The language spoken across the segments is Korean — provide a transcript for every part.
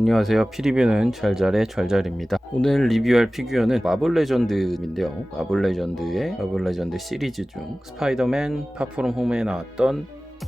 안녕하세요. 피리뷰는 잘잘의 잘잘입니다. 오늘 리뷰할 피규어는 마블 레전드인데요. 마블 레전드의 마블 레전드 시리즈 중 스파이더맨 파프롬 홈에 나왔던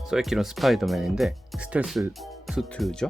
써있기론 스파이더맨인데 스텔스 수트죠.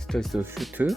스텔스 슈트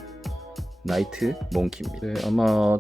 나이트 몽키입니다. 네, 아마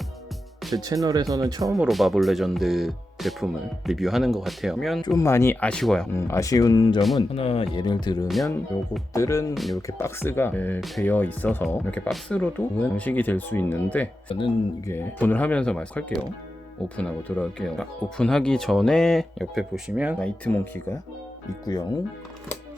제 채널에서는 처음으로 마블 레전드 제품을 리뷰하는 것 같아요. 그러면 좀 많이 아쉬워요. 음, 아쉬운 점은 하나 예를 들으면 요것들은 이렇게 박스가 네, 되어 있어서 이렇게 박스로도 장식이 될 수 있는데 저는 이게 오픈을 하면서 말씀할게요. 오픈하고 들어갈게요. 아, 오픈하기 전에 옆에 보시면 나이트 몽키가 있고요.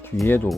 뒤에도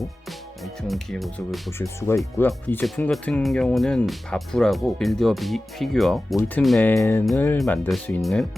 나이트 몽키의 모습을 보실 수가 있고요. 이 제품 같은 경우는 바프라고 빌드업 이- 피규어 몰튼맨을 만들 수 있는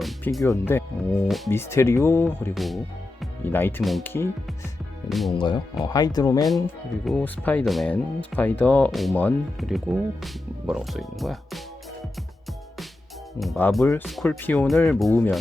그런 피규어인데 어, 미스테리오 그리고 이 나이트 몽키 얘는 뭔가요? 어, 하이드로맨 그리고 스파이더맨 스파이더 오먼 그리고 뭐라고 써 있는 거야? 음, 마블 스콜피온을 모으면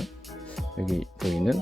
여기 보이는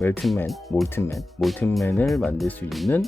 웰튼맨, 몰튼맨, 몰튼맨을 만들 수 있는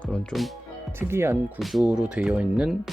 그런 좀 특이한 구조로 되어 있는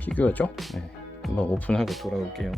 피규어죠. 네, 한번 오픈하고 돌아올게요.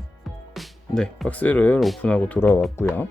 네, 박스를 오픈하고 돌아왔고요.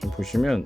좀 보시면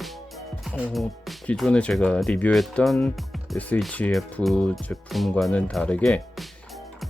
어, 기존에 제가 리뷰했던 SHF 제품과는 다르게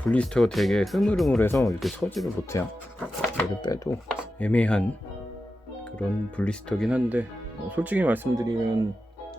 블리스터가 되게 흐물흐물해서 이렇게 서지를 못해요. 얘를 빼도 애매한 그런 블리스터긴 한데 어, 솔직히 말씀드리면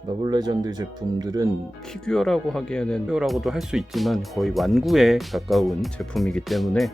마블 레전드 제품들은 피규어라고 하기에는 피규어라고도 할 수 있지만 거의 완구에 가까운 제품이기 때문에 어,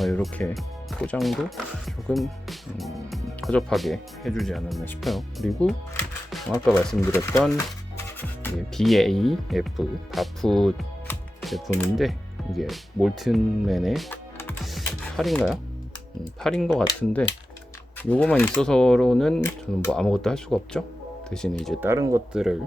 이렇게 포장도 조금 음, 허접하게 해주지 않았나 싶어요. 그리고 아까 말씀드렸던 이 BAF 바프 제품인데 이게 몰튼맨의 팔인가요? 음, 팔인 것 같은데 요거만 있어서로는 저는 뭐 아무것도 할 수가 없죠. 대신에 이제 다른 것들을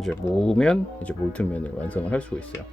이제 모으면 이제 몰튼맨을 완성을 할 수가 있어요.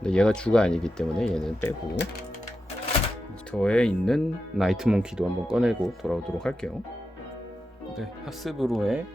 근데 얘가 주가 아니기 때문에 얘는 빼고 저에 있는 나이트 몽키도 한번 꺼내고 돌아오도록 할게요. 네, 하스브로에서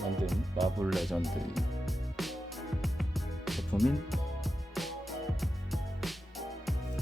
만든 마블 레전드 제품인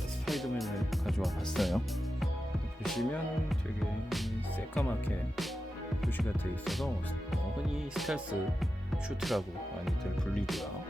스파이더맨을 가져와 봤어요. 보시면 되게 새까맣게 표시가 되어 있어서 어, 흔히 스텔스 슈트라고 많이들 불리고요.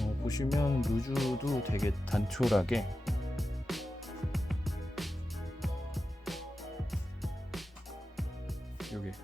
어, 보시면 루즈도 되게 단촐하게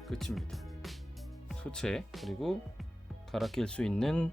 끝입니다. 소체 그리고 갈아 낄 수 있는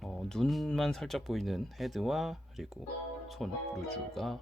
어, 눈만 살짝 보이는 헤드와 그리고 손 루즈가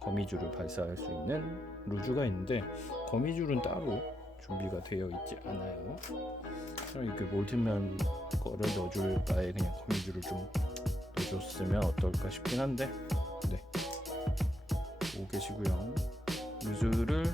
거미줄을 발사할 수 있는 루즈가 있는데 거미줄은 따로 준비가 되어 있지 않아요. 그럼 이렇게 몰트면 거를 넣어줄 바에 그냥 거미줄을 좀 넣어줬으면 어떨까 싶긴 한데 네 보고 계시고요. 루즈를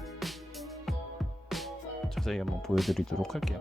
자세히 한번 보여드리도록 할게요.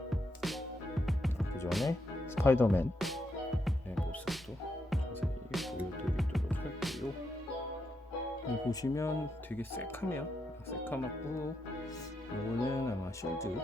그 전에 스파이더맨의 모습도 자세히 보여드리도록 할게요. 여기 보시면 되게 새카매요. 새카맣고 이거는 아마 실드 이름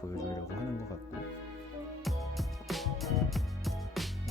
보여주려고 하는 것 같고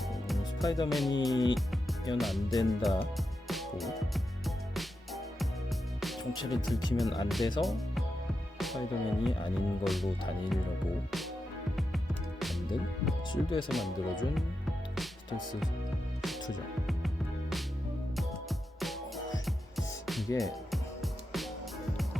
어, 스파이더맨이면 안 된다고 정체를 들키면 안 돼서 스파이더맨이 아닌 걸로 다니려고 만든 실드에서 만들어준 스텔스 투죠. 이게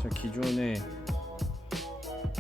제가 기존에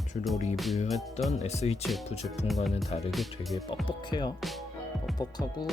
주로 리뷰했던 SHF 제품과는 다르게 되게 뻑뻑해요. 뻑뻑하고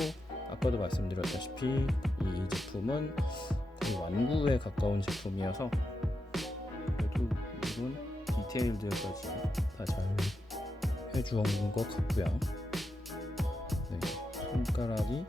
아까도 말씀드렸다시피 이 제품은 거의 완구에 가까운 제품이어서 그래도 이런 디테일들까지 다 잘 해주온 것 같고요. 네, 손가락이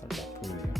살짝 보이네요.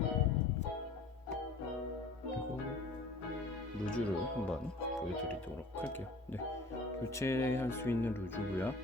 네. 그리고 루즈를 한번 보여드리도록 할게요. 네, 교체할 수 있는 루즈고요.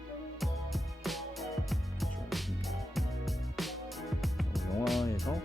어, 영화에서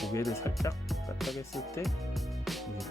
고개를 살짝 까딱했을 때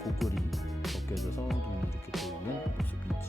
고글이 벗겨져서 눈이 이렇게 보이는 모습이지.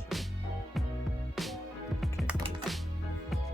이렇게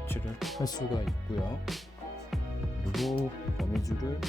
교체를 할 수가 있고요. 그리고 거미줄을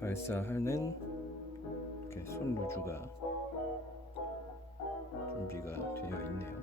발사하는 이렇게 손 루즈가 준비가 되어 있네요.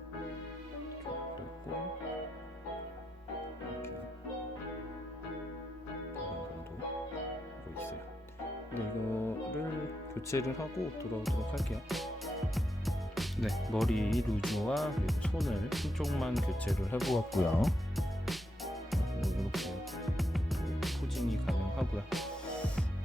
교체를 하고 돌아오도록 할게요. 네, 머리 루즈와 그리고 손을 한쪽만 교체를 해보았고요. 이렇게 포징이 가능하고요.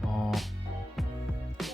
어,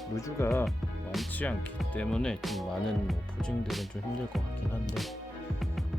루즈가 많지 않기 때문에 좀 많은 뭐 포징들은 좀 힘들 것 같긴 한데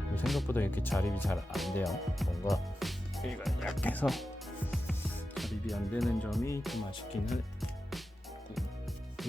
뭐 생각보다 이렇게 자립이 잘 안 돼요. 뭔가 여기가 약해서 자립이 안 되는 점이 좀 아쉽긴 했고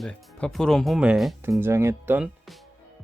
네, 파프롬 홈에 등장했던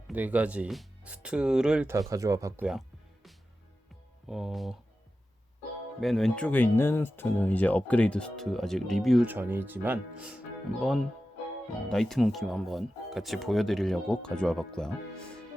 네 가지 스트를 다 가져와 봤고요. 어, 맨 왼쪽에 있는 스트는 이제 업그레이드 스트 아직 리뷰 전이지만 한번 어, 나이트 몽키와 한번 같이 보여드리려고 가져와 봤고요.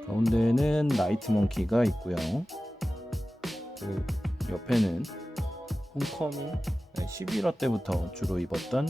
가운데는 나이트 몽키가 있고요. 그 옆에는 홈커밍 11화 때부터 주로 입었던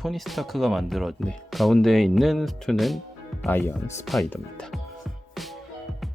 토니 스타크가 만들었 네 가운데에 있는 스투는 아이언 스파이더입니다.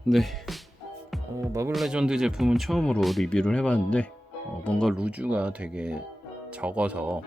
네, 어, 마블 레전드 제품은 처음으로 리뷰를 해봤는데 어, 뭔가 루즈가 되게 적어서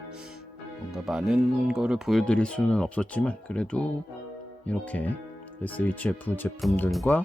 뭔가 많은 거를 보여드릴 수는 없었지만 그래도 이렇게 SHF 제품들과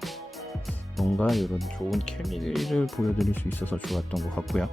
뭔가 이런 좋은 케미를 보여드릴 수 있어서 좋았던 것 같고요.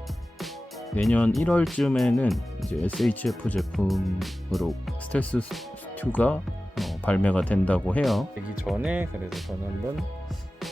내년 1월쯤에는 이제 SHF 제품으로 스텔스 스튜가 어, 발매가 된다고 해요. 되기 전에 그래서 저는 한번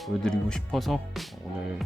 보여드리고 싶어서 오늘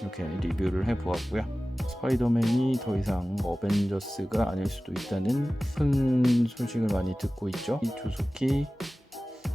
이렇게 리뷰를 해보았고요. 스파이더맨이 더 이상 어벤져스가 아닐 수도 있다는 큰 소식을 많이 듣고 있죠. 이 조속히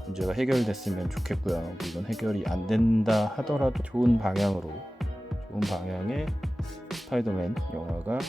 문제가 해결됐으면 좋겠고요. 물론 해결이 안 된다 하더라도 좋은 방향으로 좋은 방향의 스파이더맨 영화가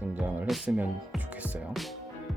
등장을 했으면 좋겠어요.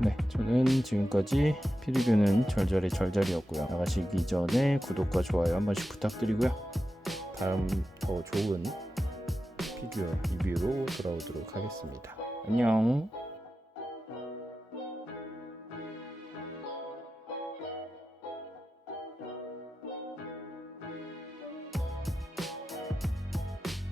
네, 저는 지금까지 피리뷰는 절절히 절절이었고요. 나가시기 전에 구독과 좋아요 한 번씩 부탁드리고요. 다음 더 좋은 피규어 리뷰로 돌아오도록 하겠습니다. 안녕.